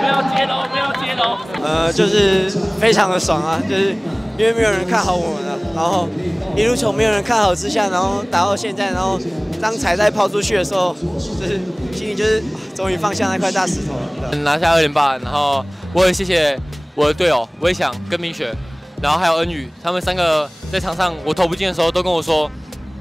不要接龙不要接龙呃就是非常的爽啊就是因为没有人看好我们了然后一路从没有人看好之下然后打到现在然后当彩带抛出去的时候就是心里就是终于放下那块大石头了拿下二连八然后我也谢谢我的队友我也想跟明雪然后还有恩宇他们三个在场上我投不进的时候都跟我说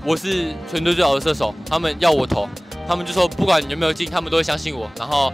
我是全队最好的射手他们要我投。他们就说不管有没有进，他们都会相信我。然后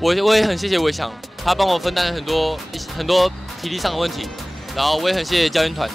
我我也很谢谢威翔，他帮我分担了很多很多体力上的问题，然后我也很谢谢教练团，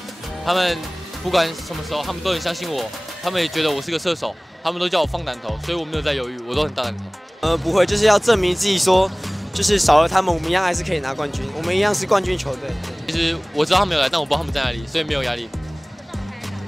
他们不管什么时候他们都很相信我，他们也觉得我是个射手，他们都叫我放胆投，所以我没有在犹豫，我都很大胆投。呃，不会，就是要证明自己说，就是少了他们，我们一样还是可以拿冠军，我们一样是冠军球队。其实我知道他们有来，但我不知道他们在哪里，所以没有压力。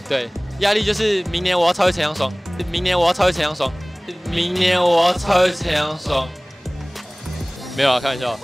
对，压力就是明年我要超越陈阳爽，明年我要超越陈阳爽，明年我要超越陈阳爽。没有啊，开玩笑。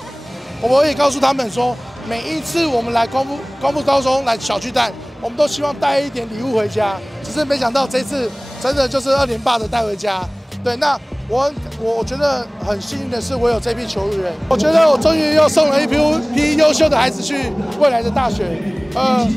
我们也告诉他们说，每一次我们来光复光复高中来小巨蛋，我们都希望带一点礼物回家。只是没想到这次真的就是二连霸的带回家。对，那我我我觉得很幸运的是，我有这批球员。我觉得我终于又送了一批批优秀的孩子去未来的大学。呃，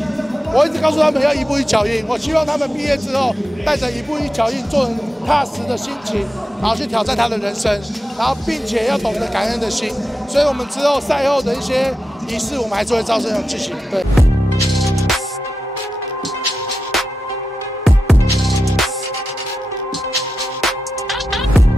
我一直告诉他们要一步一脚印。我希望他们毕业之后，带着一步一脚印、做人踏实的心情，然后去挑战他的人生，然后并且要懂得感恩的心。所以我们之后赛后的一些仪式，我们还是会照这样进行。对。